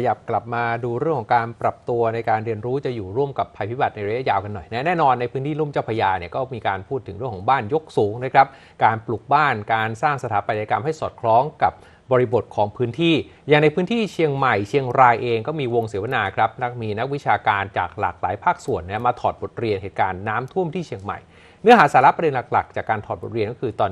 ขยับกลับมาดูเรื่องของการปรับตัวในการเรียนรู้จะอยู่ร่วมกับภัยพิบัติในระยะยาวกันหน่อยนะแน่นอนในพื้นที่ลุ่มเจ้าพระยาเนี่ยก็มีการพูดถึงเรื่องของบ้านยกสูงนะครับ การปลูกบ้านการสร้างสถาปัตยกรรมให้สอดคล้องกับบริบทของพื้นที่ อย่างในพื้นที่เชียงใหม่เชียงรายเองก็มีวงเสวนาครับนักมีนักวิชาการจากหลากหลายภาคส่วนนะมาถอดบทเรียนเหตุการณ์น้ำท่วมที่เชียงใหม่ เนื้อหาสาระประเด็นหลักๆ จากการถอดบทเรียนก็คือตอน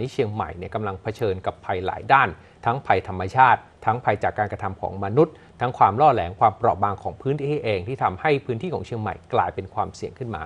นี้เชียงใหม่เนี่ยกำลังเผชิญกับภัยหลายด้าน ทั้งภัยธรรมชาติ ทั้งภัยจากการกระทำของมนุษย์ ทั้งความล่อแหลมความเปราะบางของพื้นที่เองที่ทำให้พื้นที่ของเชียงใหม่กลายเป็นความเสี่ยงขึ้นมา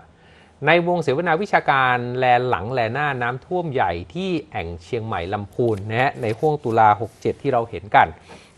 ในวงเสวนาวิชาการแลหลังแลหน้าน้ำท่วมใหญ่ที่แอ่งเชียงใหม่ลำพูนนะฮะในห่วงตุลา 67 ที่เราเห็นกัน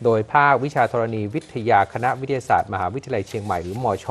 โดยภาควิชาธรณีวิทยาคณะวิทยาศาสตร์ มหาวิทยาลัยเชียงใหม่หรือมอช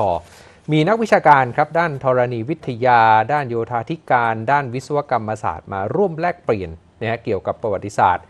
มีนักวิชาการครับด้านธรณีวิทยา ด้านโยธาธิการ ด้านวิศวกรรมศาสตร์มาร่วมแลกเปลี่ยนนะฮะเกี่ยวกับประวัติศาสตร์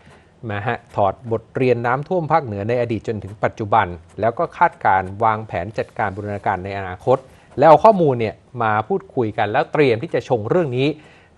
มาฮะถอดบทเรียนน้ำท่วมภาคเหนือในอดีตจนถึงปัจจุบัน แล้วก็คาดการวางแผนจัดการบูรณาการในอนาคต แล้วเอาข้อมูลเนี่ยมาพูดคุยกันแล้วเตรียมที่จะชงเรื่องนี้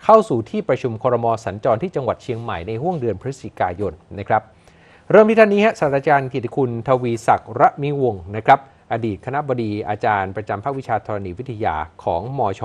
เข้าสู่ที่ประชุมครมสัญจรที่จังหวัดเชียงใหม่ในห่วงเดือนพฤศจิกายนนะครับเริ่มที่ท่านนี้ฮะศาสตราจารย์กิติคุณทวีศักดิ์ระมิวงศ์นะครับ อดีตคณะบดีอาจารย์ประจำภาควิชาธรณีวิทยาของมอช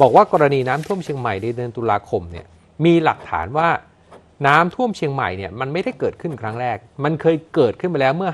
บอกว่ากรณีน้ำท่วมเชียงใหม่ในเดือนตุลาคมเนี่ยมีหลักฐานว่าน้ำท่วมเชียงใหม่เนี่ยมันไม่ได้เกิดขึ้นครั้งแรก มันเคยเกิดขึ้นมาแล้วเมื่อ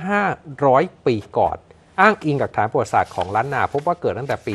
500 ปีก่อน อ้างอิงกับฐานประวัติศาสตร์ของล้านนา พบว่าเกิดตั้งแต่ปี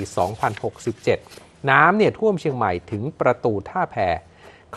2067 น้ำเนี่ยท่วมเชียงใหม่ถึงประตูท่าแพ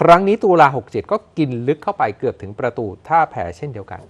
ครั้งนี้ตุลา67 ก็กินลึกเข้าไปเกือบถึงประตูท่าแพเช่นเดียวกัน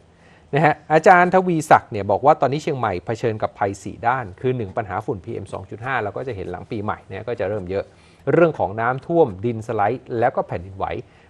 นะฮะอาจารย์ทวีศักดิ์เนี่ยบอกว่าตอนนี้เชียงใหม่เผชิญกับภัย 4 ด้าน คือ 1 ปัญหาฝุ่น PM 2.5เราก็จะเห็นหลังปีใหม่เนี่ยก็จะเริ่มเยอะ เรื่องของน้ำท่วมดินสไลด์ แล้วก็แผ่นดินไหว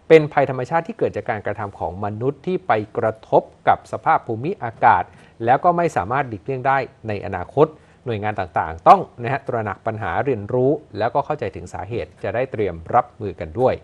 เป็นภัยธรรมชาติที่เกิดจากการกระทำของมนุษย์ที่ไปกระทบกับสภาพภูมิอากาศ แล้วก็ไม่สามารถหลีกเลี่ยงได้ในอนาคต หน่วยงานต่างๆ ต้องนะฮะตระหนักปัญหาเรียนรู้ แล้วก็เข้าใจถึงสาเหตุจะได้เตรียมรับมือกันด้วย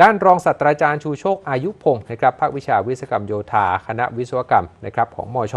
ด้านรองศาสตราจารย์ชูโชคอายุพงศ์นะครับภาควิชาวิศวกรรมโยธา คณะวิศวกรรมนะครับของมอช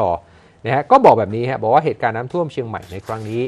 นะฮะก็บอกแบบนี้ฮะบอกว่าเหตุการณ์น้ำท่วมเชียงใหม่ในครั้งนี้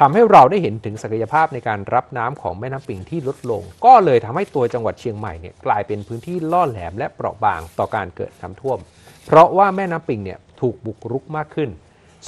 ทำให้เราได้เห็นถึงศักยภาพในการรับน้ำของแม่น้ำปิงที่ลดลง ก็เลยทำให้ตัวจังหวัดเชียงใหม่เนี่ยกลายเป็นพื้นที่ล่อแหลมและเปราะบางต่อการเกิดน้ำท่วม เพราะว่าแม่น้ำปิงเนี่ยถูกบุกรุกมากขึ้น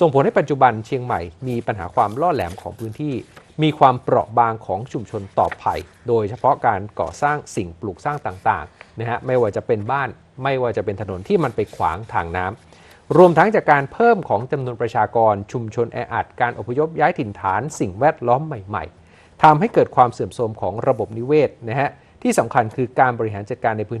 ส่งผลให้ปัจจุบันเชียงใหม่มีปัญหาความล่อแหลมของพื้นที่ มีความเปราะบางของชุมชนต่อภัย โดยเฉพาะการก่อสร้างสิ่งปลูกสร้างต่างๆนะฮะไม่ว่าจะเป็นบ้านไม่ว่าจะเป็นถนนที่มันไปขวางทางน้ำรวมทั้งจากการเพิ่มของจำนวนประชากรชุมชนแออัดการอพยพย้ายถิ่นฐาน สิ่งแวดล้อมใหม่ ๆทำให้เกิดความเสื่อมโทรมของระบบนิเวศนะฮะที่สำคัญคือการบริหารจัดการในพื้น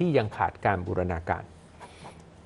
ที่ยังขาดการบูรณาการ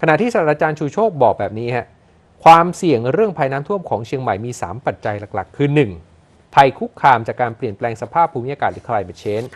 ขณะที่ศาสตราจารย์ชูโชคบอกแบบนี้ฮะความเสี่ยงเรื่องภัยน้ำท่วมของเชียงใหม่มี 3 ปัจจัยหลัก ๆ คือ 1. ภัยคุกคามจากการเปลี่ยนแปลงสภาพภูมิอากาศหรือ climate change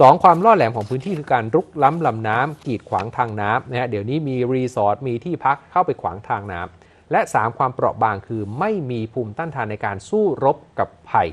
สองความล่อแหลมของพื้นที่คือการรุกล้ำลำน้ำกีดขวางทางน้ำนะฮะเดี๋ยวนี้มีรีสอร์ทมีที่พักเข้าไปขวางทางน้ำและ 3 ความเปราะบางคือไม่มีภูมิต้านทานในการสู้รบกับภัย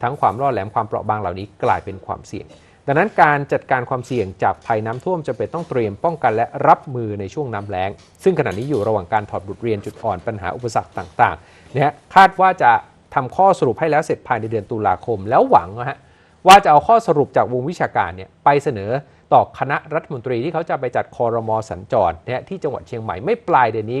ทั้งความล่อแหลมความเปราะบางเหล่านี้กลายเป็นความเสี่ยง ดังนั้นการจัดการความเสี่ยงจากภัยน้ำท่วมจะเป็นต้องเตรียมป้องกันและรับมือในช่วงน้ำแล้ง ซึ่งขณะนี้อยู่ระหว่างการถอดบทเรียนจุดอ่อนปัญหาอุปสรรคต่างๆนะฮะคาดว่าจะ ทำข้อสรุปให้แล้วเสร็จภายในเดือนตุลาคม แล้วหวังนะฮะว่าจะเอาข้อสรุปจากวงวิชาการเนี่ยไปเสนอต่อคณะรัฐมนตรีที่เขาจะไปจัดคอรมอสัญจรนะฮะที่จังหวัดเชียงใหม่ไม่ปลายเดือนนี้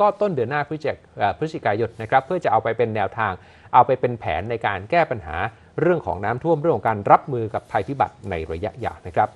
ก็ต้นเดือนหน้าพฤศจิกพฤศจิกายนนะครับเพื่อจะเอาไปเป็นแนวทาง เอาไปเป็นแผนในการแก้ปัญหาเรื่องของน้ำท่วมเรื่องของการรับมือกับภัยพิบัติในระยะยาวนะครับ